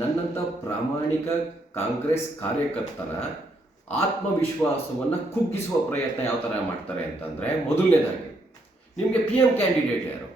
ನನ್ನಂಥ ಪ್ರಾಮಾಣಿಕ ಕಾಂಗ್ರೆಸ್ ಕಾರ್ಯಕರ್ತರ ಆತ್ಮವಿಶ್ವಾಸವನ್ನು ಕುಗ್ಗಿಸುವ ಪ್ರಯತ್ನ ಯಾವ ಥರ ಮಾಡ್ತಾರೆ ಅಂತಂದರೆ ಮೊದಲನೇದಾಗಿ ನಿಮಗೆ ಪಿ ಎಂ ಕ್ಯಾಂಡಿಡೇಟ್ ಯಾರು?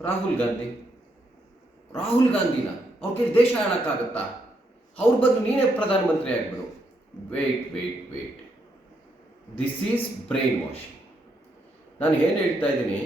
ರಾಹುಲ್ ಗಾಂಧಿ. ರಾಹುಲ್ ಗಾಂಧಿನ ಅವ್ರಿಗೆ ದೇಶ ಆಡೋಕ್ಕಾಗತ್ತಾ ಅವ್ರ ಬದಲು ನೀನೇ ಪ್ರಧಾನಮಂತ್ರಿ ಆಗ್ಬೋದು wait wait wait this is brain washing ನಾನು ಏನು ಹೇಳ್ತಾ ಇದ್ದೀನಿ,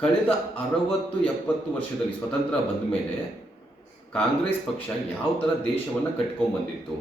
ಕಳೆದ ಅರವತ್ತು, ಎಪ್ಪತ್ತು ವರ್ಷದಲ್ಲಿ ಸ್ವತಂತ್ರ ಬಂದ ಮೇಲೆ ಕಾಂಗ್ರೆಸ್ ಪಕ್ಷ ಯಾವ ಥರ ದೇಶವನ್ನು ಕಟ್ಕೊಂಡ್ಬಂದಿತ್ತು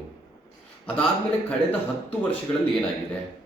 ಅದಾದಮೇಲೆ ಕಳೆದ ಹತ್ತು ವರ್ಷಗಳಲ್ಲಿ ಏನಾಗಿದೆ?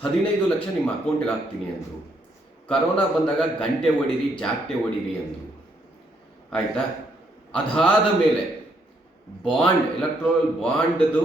ಹದಿನೈದು ಲಕ್ಷ ನಿಮ್ಮ ಅಕೌಂಟ್ಗೆ ಹಾಕ್ತೀನಿ ಅಂದರು. ಕರೋನಾ ಬಂದಾಗ ಗಂಟೆ ಹೊಡೀರಿ ಜಾಕ್ಟೆ ಹೊಡೀರಿ ಅಂದರು. ಆಯಿತಾ? ಅದಾದ ಮೇಲೆ ಬಾಂಡ್ ಎಲೆಕ್ಟ್ರೋಲ್ ಬಾಂಡ್ದು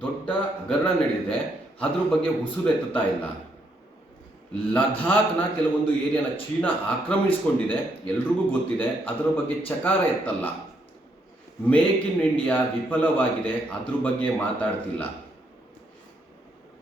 ದೊಡ್ಡ ಹಗರಣ ನಡೆದಿದೆ ಅದ್ರ ಬಗ್ಗೆ ಉಸುರೆತ್ತುತ್ತಾ ಇಲ್ಲ. ಲದಾಖ್ನ ಕೆಲವೊಂದು ಏರಿಯಾನ ಚೀನಾ ಆಕ್ರಮಿಸಿಕೊಂಡಿದೆ. ಎಲ್ರಿಗೂ ಗೊತ್ತಿದೆ. ಅದರ ಬಗ್ಗೆ ಚಕಾರ ಎತ್ತಲ್ಲ. ಮೇಕ್ ಇನ್ ಇಂಡಿಯಾ ವಿಫಲವಾಗಿದೆ. ಅದ್ರ ಬಗ್ಗೆ ಮಾತಾಡ್ತಿಲ್ಲ.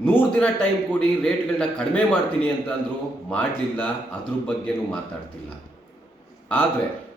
ನೂರು ದಿನ ಟೈಮ್ ಕೊಡಿ ರೇಟ್ಗಳನ್ನ ಕಡಿಮೆ ಮಾಡ್ತೀನಿ ಅಂತ ಅಂದ್ರು ಮಾಡಲಿಲ್ಲ, ಅದ್ರ ಬಗ್ಗೆನೂ ಮಾತಾಡ್ತಿಲ್ಲ. ಆದರೆ,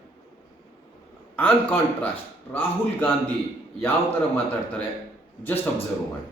ಆನ್ ಕಾಂಟ್ರಾಸ್ಟ್ ರಾಹುಲ್ ಗಾಂಧಿ ಯಾವ ಥರ ಮಾತಾಡ್ತಾರೆ ಜಸ್ಟ್ ಅಬ್ಸರ್ವ್ ಮಾಡಿ.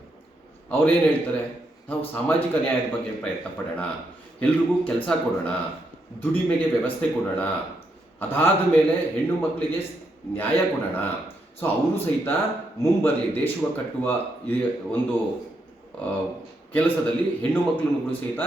ಅವ್ರೇನು ಹೇಳ್ತಾರೆ, ನಾವು ಸಾಮಾಜಿಕ ನ್ಯಾಯದ ಬಗ್ಗೆ ಪ್ರಯತ್ನ ಪಡೋಣ, ಎಲ್ರಿಗೂ ಕೆಲಸ ಕೊಡೋಣ, ದುಡಿಮೆಗೆ ವ್ಯವಸ್ಥೆ ಕೊಡೋಣ ಅದಾದ ಮೇಲೆ ಹೆಣ್ಣು ಮಕ್ಕಳಿಗೆ ನ್ಯಾಯ ಕೊಡೋಣ. ಸೊ ಅವರು ಸಹಿತ ಮುಂಬರಲಿ, ದೇಶವ ಕಟ್ಟುವ ಒಂದು ಕೆಲಸದಲ್ಲಿ ಹೆಣ್ಣು ಮಕ್ಕಳನ್ನು ಸಹಿತ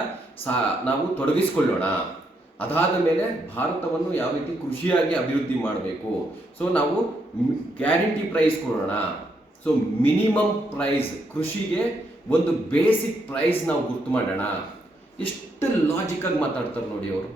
ಸಾ, ನಾವು ತೊಡಗಿಸಿಕೊಳ್ಳೋಣ. ಅದಾದ ಮೇಲೆ ಭಾರತವನ್ನು ಯಾವ ರೀತಿ ಕೃಷಿಯಾಗಿ ಅಭಿವೃದ್ಧಿ ಮಾಡಬೇಕು? ಸೊ ನಾವು ಗ್ಯಾರಂಟಿ ಪ್ರೈಸ್ ಕೊಡೋಣ. ಸೊ ಮಿನಿಮಮ್ ಪ್ರೈಸ್, ಕೃಷಿಗೆ ಒಂದು ಬೇಸಿಕ್ ಪ್ರೈಸ್ ನಾವು ಗುರ್ತು ಮಾಡೋಣ. ಎಷ್ಟು ಲಾಜಿಕಾಗಿ ಮಾತಾಡ್ತಾರೆ ನೋಡಿ ಅವರು.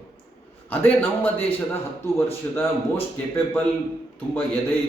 ಅದೇ ನಮ್ಮ ದೇಶದ ಹತ್ತು ವರ್ಷದ ಮೋಸ್ಟ್ ಕೆಪೇಬಲ್ ತುಂಬ ಎದೆ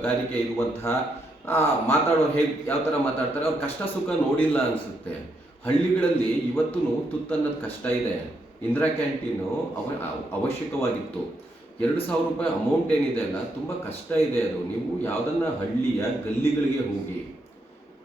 ಗಾರಿಕೆ ಇರುವಂತಹ ಆ, ಮಾತಾಡೋರು ಹೇಗೆ ಯಾವ ಥರ ಮಾತಾಡ್ತಾರೆ ಅವ್ರು ಕಷ್ಟ ಸುಖ ನೋಡಿಲ್ಲ ಅನಿಸುತ್ತೆ. ಹಳ್ಳಿಗಳಲ್ಲಿ ಇವತ್ತೂ ತುತ್ತನ್ನೋದು ಕಷ್ಟ ಇದೆ. ಇಂದಿರಾ ಕ್ಯಾಂಟೀನು ಅವ- ಅವಶ್ಯಕವಾಗಿತ್ತು. ಎರಡು ಸಾವಿರ ರೂಪಾಯಿ ಅಮೌಂಟ್ ಏನಿದೆ ಅಲ್ಲ ತುಂಬ ಕಷ್ಟ ಇದೆ ಅದು. ನೀವು ಯಾವುದನ್ನ ಹಳ್ಳಿಯ ಗಲ್ಲಿಗಳಿಗೆ ಹೋಗಿ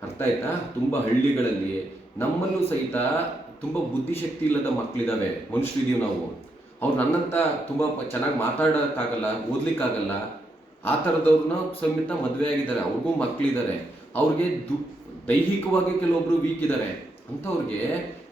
ಅರ್ಥ ಆಯ್ತಾ? ತುಂಬ ಹಳ್ಳಿಗಳಲ್ಲಿ ನಮ್ಮಲ್ಲೂ ಸಹಿತ ತುಂಬ ಬುದ್ಧಿಶಕ್ತಿ ಇಲ್ಲದ ಮಕ್ಕಳಿದ್ದಾವೆ ಮನುಷ್ಯರಿದೀವಿ ನಾವು. ಅವ್ರು ನನ್ನಂತ ತುಂಬ ಚೆನ್ನಾಗಿ ಮಾತಾಡೋಕ್ಕಾಗಲ್ಲ, ಓದ್ಲಿಕ್ಕಾಗಲ್ಲ, ಆ ಥರದವ್ರನ್ನ ಸಮೇತ ಮದುವೆ ಆಗಿದ್ದಾರೆ. ಅವ್ರಿಗೂ ಮಕ್ಕಳಿದ್ದಾರೆ ಅವ್ರಿಗೆ ದು, ದೈಹಿಕವಾಗಿ ಕೆಲವೊಬ್ರು ವೀಕ್ ಇದ್ದಾರೆ ಅಂಥವ್ರಿಗೆ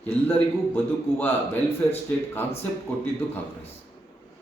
ಎಲ್ಲರಿಗೂ ಬದುಕುವ ವೆಲ್ಫೇರ್ ಸ್ಟೇಟ್ ಕಾನ್ಸೆಪ್ಟ್ ಕೊಟ್ಟಿದ್ದು ಕಾಂಗ್ರೆಸ್.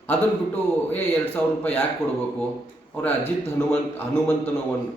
ಅದನ್ನು ಬಿಟ್ಟು, ಏ, ಎರಡು ಸಾವಿರ ರೂಪಾಯಿ ಯಾಕೆ ಕೊಡಬೇಕು? ಅವರ ಅಜಿತ್ ಹನುಮಂತ್ ಹನುಮಂತನ ಒಂದು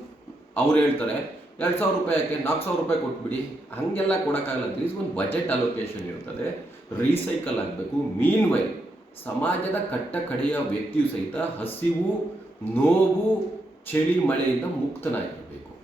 ಅವ್ರು ಹೇಳ್ತಾರೆ, ಎರಡು ಸಾವಿರ ರೂಪಾಯಿ ಯಾಕೆ? ನಾಲ್ಕು ಸಾವಿರ ರೂಪಾಯಿ ಕೊಟ್ಬಿಡಿ. ಹಾಗೆಲ್ಲ ಕೊಡೋಕ್ಕಾಗಲ್ಲ. ದಿಸ್ ಒಂದು ಬಜೆಟ್ ಅಲೋಕೇಶನ್ ಇರ್ತದೆ. ರೀಸೈಕಲ್ ಆಗಬೇಕು. ಮೀನ್ ವೈಲ್ ಸಮಾಜದ ಕಟ್ಟ ಕಡೆಯ ವ್ಯಕ್ತಿಯು ಸಹಿತ ಹಸಿವು, ನೋವು, ಚಳಿ, ಮಳೆಯಿಂದ ಮುಕ್ತನಾಗಿರಬೇಕು.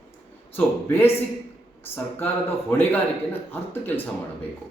ಸೊ ಬೇಸಿಕ್ ಸರ್ಕಾರದ ಹೊಣೆಗಾರಿಕೆನ ಅರ್ಥ ಕೆಲಸ ಮಾಡಬೇಕು.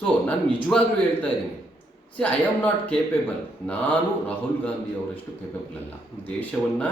ಸೊ ನಾನು ನಿಜವಾಗ್ಲೂ ಹೇಳ್ತಾ ಇದ್ದೀನಿ. See I am not capable ನಾನು ರಾಹುಲ್ ಗಾಂಧಿ ಅವರಷ್ಟು ಕೇಪೇಬಲ್ ಅಲ್ಲ. ದೇಶವನ್ನ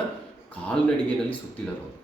ಕಾಲ್ನಡಿಗೆನಲ್ಲಿ ಸುತ್ತಿದರು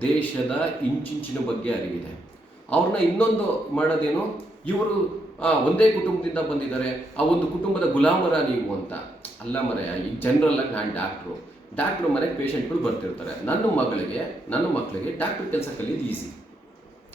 ದೇಶದ ಇಂಚಿಂಚಿನ ಬಗ್ಗೆ ಅರಿವಿದೆ. ಅವ್ರನ್ನ ಇನ್ನೊಂದು ಮಾಡೋದೇನು? ಇವರು ಒಂದೇ ಕುಟುಂಬದಿಂದ ಬಂದಿದ್ದಾರೆ, ಆ ಒಂದು ಕುಟುಂಬದ ಗುಲಾಮರ ನೀವು ಅಂತ. ಅಲ್ಲ ಮರೆಯ ಈಗ ಜನರಲ್ ಆಗಿ ನಾನು ಡಾಕ್ಟ್ರು. ಡಾಕ್ಟ್ರು ಮನೆಗೆ ಪೇಷಂಟ್ಗಳು ಬರ್ತಿರ್ತಾರೆ. ನನ್ನ ಮಗಳಿಗೆ, ನನ್ನ ಮಕ್ಕಳಿಗೆ ಡಾಕ್ಟ್ರ್ ಕೆಲಸ ಕಲಿಯೋದು ಈಸಿ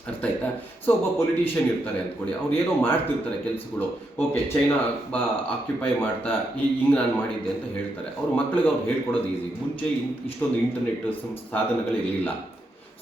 ಅರ್ಥ ಆಯ್ತಾ? ಸೊ ಒಬ್ಬ ಪೊಲಿಟಿಷಿಯನ್ ಇರ್ತಾರೆ ಅಂದ್ಕೊಳ್ಳಿ. ಅವ್ರು ಏನೋ ಮಾಡ್ತಿರ್ತಾರೆ ಕೆಲಸಗಳು. ಓಕೆ ಚೈನಾ ಬಾ ಆಕ್ಯುಪೈ ಮಾಡ್ತಾ, ಈ ಹಿಂಗೆ ನಾನು ಮಾಡಿದ್ದೆ ಅಂತ ಹೇಳ್ತಾರೆ. ಅವ್ರ ಮಕ್ಕಳಿಗೆ ಅವ್ರು ಹೇಳ್ಕೊಡೋದು ಈಸಿ ಮುಂಚೆ ಇಷ್ಟೊಂದು ಇಂಟರ್ನೆಟ್ ಸಾಧನಗಳು ಇರಲಿಲ್ಲ.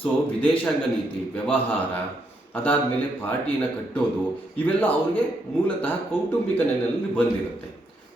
ಸೊ ವಿದೇಶಾಂಗ ನೀತಿ, ವ್ಯವಹಾರ ಅದಾದಮೇಲೆ ಪಾರ್ಟಿನ ಕಟ್ಟೋದು, ಇವೆಲ್ಲ ಅವ್ರಿಗೆ ಮೂಲತಃ ಕೌಟುಂಬಿಕ ನೆಲೆಯಲ್ಲಿ ಬಂದಿರುತ್ತೆ.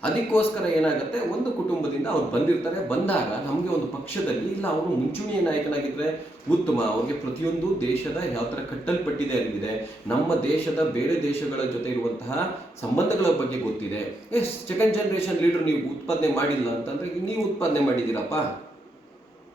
ಅದಕ್ಕೋಸ್ಕರ ಏನಾಗುತ್ತೆ, ಒಂದು ಕುಟುಂಬದಿಂದ ಅವ್ರು ಬಂದಿರ್ತಾರೆ, ಬಂದಾಗ ನಮಗೆ ಒಂದು ಪಕ್ಷದಲ್ಲಿ, ಇಲ್ಲ ಅವರು ಮುಂಚೂಣಿಯ ನಾಯಕನಾಗಿದ್ರೆ ಉತ್ತಮ, ಅವ್ರಿಗೆ ಪ್ರತಿಯೊಂದು ದೇಶದ ಯಾವ ಥರ ಕಟ್ಟಲ್ಪಟ್ಟಿದೆ ಅಲ್ಲಿದೆ ನಮ್ಮ ದೇಶದ ಬೇರೆ ದೇಶಗಳ ಜೊತೆ ಇರುವಂತಹ ಸಂಬಂಧಗಳ ಬಗ್ಗೆ ಗೊತ್ತಿದೆ. ಎಸ್ ಸೆಕೆಂಡ್ ಜನರೇಷನ್ ಲೀಡರ್ ನೀವು ಉತ್ಪಾದನೆ ಮಾಡಿಲ್ಲ ಅಂತಂದ್ರೆ ನೀವು ಉತ್ಪಾದನೆ ಮಾಡಿದ್ದೀರಪ್ಪ.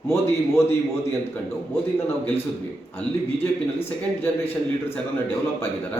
ಮೋದಿ ಮೋದಿ ಮೋದಿ ಅಂದ್ಕೊಂಡು ಮೋದಿನ ನಾವು ಗೆಲ್ಲಿಸಿದ್ವಿ ಅಲ್ಲಿ ಬಿ ಜೆ ಪಿನಲ್ಲಿ ಸೆಕೆಂಡ್ ಜನರೇಷನ್ ಲೀಡರ್ಸ್ ಯಾರನ್ನ ಡೆವಲಪ್ ಆಗಿದಾರ?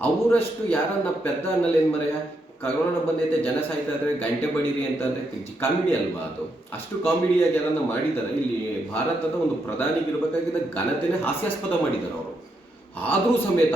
ಅವರಷ್ಟು ಯಾರನ್ನ ಪೆದ್ದ ಅನ್ನಲ್ಲಿ ಏನು ಮರೆಯ? ಕರೋನಾ ಬಂದೈತೆ, ಜನ ಸಾಯ್ತಾ ಇದ್ರೆ, ಗಂಟೆ ಬಡೀರಿ ಅಂತಂದ್ರೆ ಕಾಮಿಡಿ ಅಲ್ವಾ ಅದು? ಅಷ್ಟು ಕಾಮಿಡಿಯಾಗಿ ಯಾರನ್ನ ಮಾಡಿದ್ದಾರೆ ಇಲ್ಲಿ ಭಾರತದ ಒಂದು ಪ್ರಧಾನಿಗಿರ್ಬೇಕಾಗಿದ್ದ ಘನತೆನೇ ಹಾಸ್ಯಾಸ್ಪದ ಮಾಡಿದ್ದಾರೆ ಅವರು. ಆದರೂ ಸಮೇತ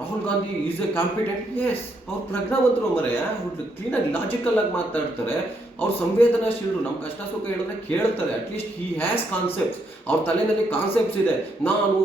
Rahul Gandhi is a competent as ಅವ್ರು ಪ್ರಜ್ಞಾವಂತರು ಮರೆಯ. ಅವ್ರು ಕ್ಲೀನಾಗಿ ಲಾಜಿಕಲ್ ಆಗಿ ಮಾತಾಡ್ತಾರೆ. ಅವ್ರು ಸಂವೇದನಾಶೀಲರು ನಮ್ಮ ಕಷ್ಟ ಸುಖ ಹೇಳಿದ್ರೆ ಕೇಳ್ತಾರೆ. ಅಟ್ಲೀಸ್ಟ್ ಹಿ ಹ್ಯಾಸ್ ಕಾನ್ಸೆಪ್ಟ್ಸ್ ಅವ್ರ ತಲೆನಲ್ಲಿ ಕಾನ್ಸೆಪ್ಟ್ಸ್ ಇದೆ. ನಾನು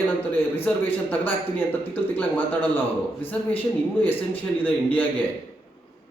ಏನಂತಾರೆ ರಿಸರ್ವೇಷನ್ ತೆಗೆದಾಕ್ತೀನಿ ಅಂತ ತಿಕ್ಕಲ್ ತಿಕ್ಕಲಾಗಿ ಮಾತಾಡಲ್ಲ ಅವರು. ರಿಸರ್ವೇಷನ್ ಇನ್ನೂ ಎಸೆನ್ಷಿಯಲ್ ಇದೆ ಇಂಡಿಯಾಗೆ.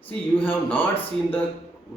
See you have not seen the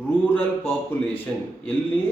rural population ಎಲ್ಲಿ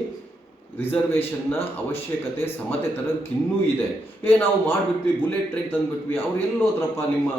ರಿಸರ್ವೇಷನ್ನ ಅವಶ್ಯಕತೆ ಸಮತೆ ತರೋದಕ್ಕಿನ್ನೂ ಇದೆ. ಏ, ನಾವು ಮಾಡಿಬಿಟ್ವಿ, ಬುಲೆಟ್ ಟ್ರೈನ್ ತಂದುಬಿಟ್ವಿ, ಅವ್ರು ಎಲ್ಲೋದ್ರಪ್ಪ ನಿಮ್ಮ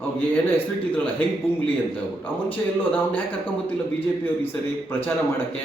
ಅವ್ರಿಗೆ ಏನೋ ಹೆಸರಿಟ್ಟಿದ್ರಲ್ಲ, ಹೆಂಗ್ ಪುಂಗ್ಲಿ ಅಂತ ಹೇಳ್ಬಿಟ್ಟು. ಆ ಮನುಷ್ಯ ಎಲ್ಲೋ ನಾವು ಯಾಕೆ ಕರ್ಕೊಂಬತ್ತಿಲ್ಲ ಬಿ ಜೆ ಪಿ ಅವ್ರು ಈ ಸರಿ ಪ್ರಚಾರ ಮಾಡೋಕ್ಕೆ?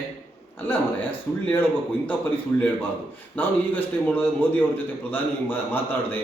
ಅಲ್ಲ ಮರೆ, ಸುಳ್ಳು ಹೇಳಬೇಕು, ಇಂಥ ಪರಿ ಸುಳ್ಳು ಹೇಳಬಾರ್ದು. ನಾನು ಈಗಷ್ಟೇ ಮಾಡೋದು ಮೋದಿ ಅವ್ರ ಜೊತೆ ಪ್ರಧಾನಿ ಮಾತಾಡಿದೆ,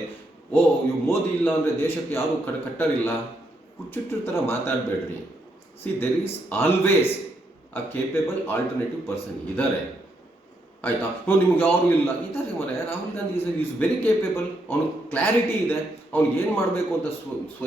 ಓ ಇವು ಮೋದಿ ಇಲ್ಲ ಅಂದರೆ ದೇಶಕ್ಕೆ ಯಾರೂ ಕಟ್ಟರಿಲ್ಲ. ಹುಚ್ಚುಚ್ಚು ಥರ ಮಾತಾಡಬೇಡ್ರಿ. See there is always a capable alternative person ಇದ್ದಾರೆ ಆಯ್ತಾ? ನಿಮ್ಗೆ ಯಾರು ಇಲ್ಲ. ಇದ್ದಾರೆ ಮರೆ. Rahul Gandhi is is very capable ಅವನು ಕ್ಲಾರಿಟಿ ಇದೆ. ಅವ್ನಿಗೆ ಏನು ಮಾಡಬೇಕು ಅಂತ ಸ್ವ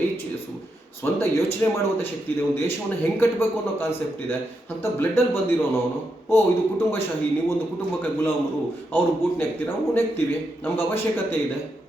ಸ್ವಂತ ಯೋಚನೆ ಮಾಡುವಂಥ ಶಕ್ತಿ ಇದೆ. ಒಂದು ದೇಶವನ್ನು ಹೆಂಗೆ ಕಟ್ಟಬೇಕು ಅನ್ನೋ ಕಾನ್ಸೆಪ್ಟ್ ಇದೆ. ಅಂತ ಬ್ಲಡ್ಡಲ್ಲಿ ಬಂದಿರೋನು ಅವನು. ಓ, ಇದು ಕುಟುಂಬಶಾಹಿ. ನೀವೊಂದು ಕುಟುಂಬಕ್ಕೆ ಗುಲಾಮರು. ಅವರು ಬೂಟ್ ನೆಕ್ತೀರ? ನಾವು ನೆಕ್ತೀವಿ. ನಮ್ಗೆ ಅವಶ್ಯಕತೆ ಇದೆ.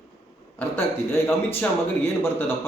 ಅರ್ಥ ಆಗ್ತಿದೆ ಈಗ ಅಮಿತ್ ಶಾ ಮಗನಿಗೆ ಏನು ಬರ್ತದಪ್ಪ?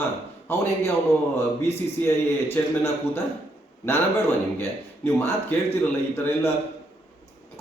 ಅವನು ಹೆಂಗೆ ಅವನು B C C I chairman ಕೂತ? ಜ್ಞಾನ ಬೇಡವಾ ನಿಮಗೆ. ನೀವು ಮಾತು ಕೇಳ್ತಿರಲ್ಲ, ಈ ಥರ ಎಲ್ಲ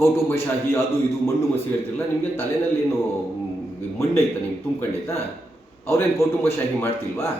ಕೌಟುಂಬಶಾಹಿ ಅದು ಇದು, ಮಣ್ಣು ಮಸಿ ಹೇಳ್ತಿರಲ್ಲ, ನಿಮಗೆ ತಲೆನಲ್ಲಿ ಏನು ಮಣ್ಣೈತ ನಿಮ್ಗೆ ತುಂಬ್ಕೊಂಡೈತಾ ಅವ್ರೇನು ಕೌಟುಂಬಶಾಹಿ ಮಾಡ್ತಿಲ್ವಾ?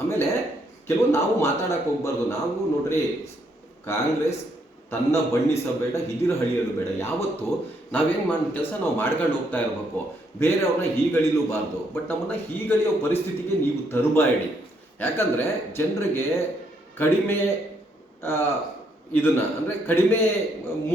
ಆಮೇಲೆ ಕೆಲವೊಂದು ನಾವು ಮಾತಾಡಕ್ಕೆ ಹೋಗ್ಬಾರ್ದು. ನಾವು ನೋಡ್ರಿ, ಕಾಂಗ್ರೆಸ್ ತನ್ನ ಬಣ್ಣಿಸಬೇಡ ಹಿದಿರು ಹಳಿಯಲು ಬೇಡ. ಯಾವತ್ತು ನಾವೇನು ಮಾಡಿ, ಕೆಲಸ ನಾವು ಮಾಡ್ಕೊಂಡು ಹೋಗ್ತಾ ಇರಬೇಕು. ಬೇರೆಯವ್ರನ್ನ ಹೀಗಳಿಲೂಬಾರ್ದು. ಬಟ್ ನಮ್ಮನ್ನ ಹೀಗಳಿಯೋ ಪರಿಸ್ಥಿತಿಗೆ ನೀವು ತರಬೇಡಿ ಯಾಕಂದ್ರೆ, ಜನರಿಗೆ ಕಡಿಮೆ ಇದನ್ನ, ಅಂದ್ರೆ ಕಡಿಮೆ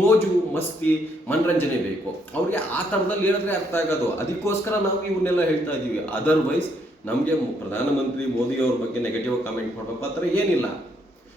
ಮೋಜು, ಮಸ್ತಿ, ಮನರಂಜನೆ ಬೇಕು. ಅವ್ರಿಗೆ ಆ ಥರದಲ್ಲಿ ಹೇಳಿದ್ರೆ ಅರ್ಥ ಆಗೋದು. ಅದಕ್ಕೋಸ್ಕರ ನಾವು ಇವನ್ನೆಲ್ಲ ಹೇಳ್ತಾ ಇದೀವಿ. ಅದರ್ವೈಸ್ ನಮಗೆ ಪ್ರಧಾನಮಂತ್ರಿ ಮೋದಿ ಅವ್ರ ಬಗ್ಗೆ ನೆಗೆಟಿವ್ ಕಾಮೆಂಟ್ ಮಾಡಬೇಕು ಆ ಥರ ಏನಿಲ್ಲ.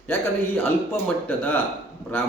ಯಾಕಂದ್ರೆ ಈ ಅಲ್ಪ ಮಟ್ಟದ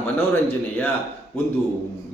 ಮನೋರಂಜನೆಯ ಒಂದು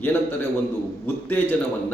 ಏನಂತಾರೆ, ಒಂದು ಉತ್ತೇಜನವನ್ನ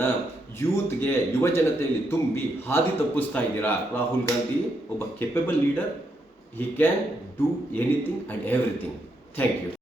ಯೂತ್ಗೆ, ಯುವ ಜನತೆಯಲ್ಲಿ ತುಂಬಿ ಹಾದಿ ತಪ್ಪಿಸ್ತಾ ಇದ್ದೀರಾ? ರಾಹುಲ್ ಗಾಂಧಿ ಒಬ್ಬ capable leader he can do anything and everything thank you